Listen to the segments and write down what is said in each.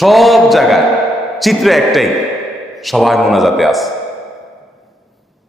সব জায়গায়, চিত্র একটাই, সবাই মোনাজাতে আছে।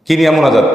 কি নিয়ে মোনাজাত?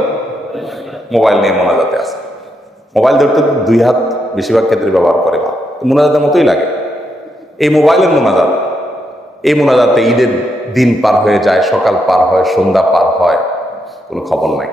মোবাইল নিয়ে মোনাজাতে আছে। মোবাইল ধরতে দুই হাত বেশিরভাগ ক্ষেত্রে ব্যবহার করে তো মোনাজাতের মতোই লাগে। এই মোবাইলের মোনাজাত, এই মোনাজাতে ঈদের দিন পার হয়ে যায়, সকাল পার হয়, সন্ধ্যা পার হয়, কোনো খবর নাই।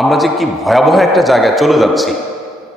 আমরা যে কি ভয়াবহ একটা জায়গায় চলে যাচ্ছি,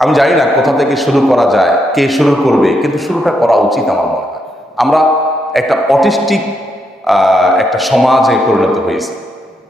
আমি জানি না কোথা থেকে শুরু করা যায়, কে শুরু করবে, কিন্তু শুরুটা করা উচিত আমার মনে হয়। আমরা একটা অটিস্টিক একটা সমাজে পরিণত হয়েছে।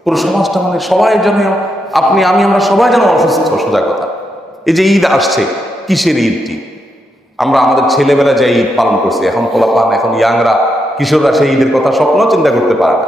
পুরো সমাজটা মানে সবাই যেন, আপনি, আমি, আমরা সবাই যেন অসুস্থ, সোজা কথা। এই যে ঈদ আসছে, কিসের ঈদটি? আমরা আমাদের ছেলেবেলা যে ঈদ পালন করছি, এখন পোলাপান, এখন ইয়াংরা, কিশোররা সেই ঈদের কথা স্বপ্ন চিন্তা করতে পারে না।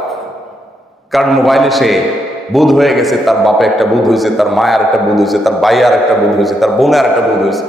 কারণ মোবাইলে সে বুধ হয়ে গেছে, তার বাপে একটা বুধ হয়েছে, তার মায়ের একটা বুধ হয়েছে, তার ভাই আর একটা বুধ হয়েছে, তার বোনের একটা বুধ হয়েছে।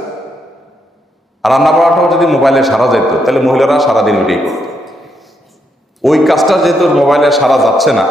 রান্না বাড়াটাও যদি মোবাইলে সারা যেত, তাহলে মহিলারা সারাদিন ওইটাই করত। ওই কাজটা যেহেতু মোবাইলে সারা যাচ্ছে না,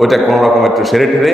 ওইটা কোনো রকম একটু সেরে ঠেরে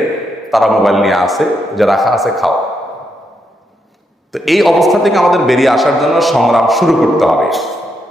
তারা মোবাইল নিয়ে আসে, যে রাখা আছে খাও। তো এই অবস্থা থেকে আমাদের বেরিয়ে আসার জন্য সংগ্রাম শুরু করতে হবে।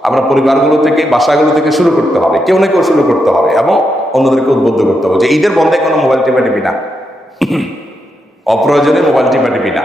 আমরা পরিবারগুলো থেকে, বাসাগুলো থেকে শুরু করতে হবে, কেউ না কেউ শুরু করতে হবে এবং অন্যদেরকে উদ্বুদ্ধ করতে হবে যে ঈদের বন্ধে কোনো মোবাইল টিপা না। অপ্রয়োজনে মোবাইল টিপি না।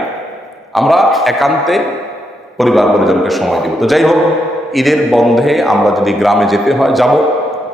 আমরা একান্তে পরিবার পরিজনকে সময় দিব। তো যাই হোক, ঈদের বন্ধে আমরা যদি গ্রামে যেতে হয়, যাব।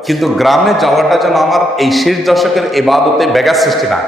কিন্তু গ্রামে যাওয়াটা যেন আমার এই শেষ দশকের এবাদতে ব্যাঘাত সৃষ্টি না।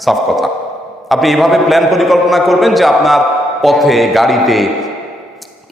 সাফ কথা। আপনি এভাবে প্ল্যান পরিকল্পনা করবেন যে আপনার পথে, গাড়িতে,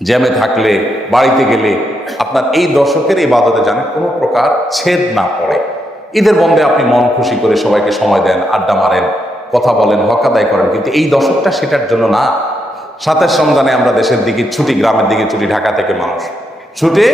জ্যামে থাকলে, বাড়িতে গেলে আপনার এই দশকের ইবাদতে যেন কোনো প্রকার ছেদ না পড়ে। ঈদের বন্ধে আপনি মন খুশি করে সবাইকে সময় দেন, আড্ডা মারেন, কথা বলেন, হক আদায় করেন। কিন্তু এই দশকটা সেটার জন্য না। সাতাশ রমজানে আমরা দেশের দিকে ছুটি, গ্রামের দিকে ছুটি, ঢাকা থেকে মানুষ। ছুটে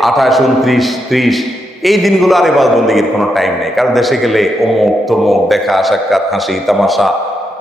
আঠাশ, উনত্রিশ, ত্রিশ এই দিনগুলো আর এবার বন্দিগির কোনো টাইম নেই। কারণ দেশে গেলে অমুক তমুক দেখা, সাক্ষাৎ, হাসি, তামাশা,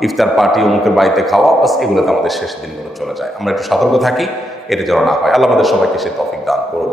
ইফতার পার্টি, অমুকের বাড়িতে খাওয়া, বাস এগুলোতে আমাদের শেষ দিনগুলো চলে যায়। আমরা একটু সতর্ক থাকি, এটা যেন না হয়। আল্লাহ আমাদের সবাইকে সে তফিক দান করুন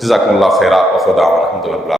জিজাকুল্লাহ ওফদা আলহামদুলিল্লাহ।